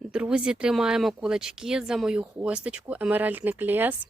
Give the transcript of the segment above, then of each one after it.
Друзі, тримаємо кулачки за мою хосточку Емеральд Неклес.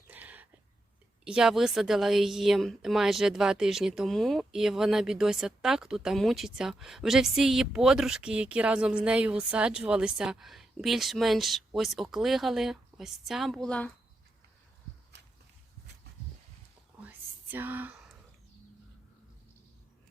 Я висадила її майже два тижні тому, і вона бідося так тут мучиться. Вже всі її подружки, які разом з нею висаджувалися, більш-менш ось оклигали. Ось ця була. Ось ця.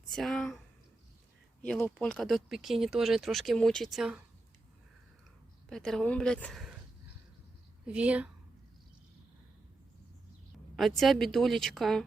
Ця. Polka Dot Bikini теж трошки мучиться. Петер Гумблет. Ві. А ця бідулечка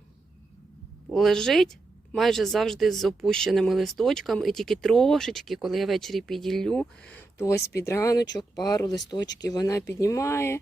лежить майже завжди з опущеними листочками, і тільки трошечки, коли я ввечері піділлю, то ось під раночок пару листочків вона піднімає.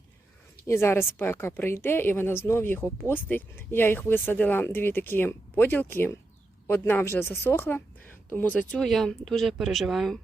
І зараз спека прийде, і вона знов їх опустить. Я їх висадила дві такі поділки. Одна вже засохла, тому за цю я дуже переживаю.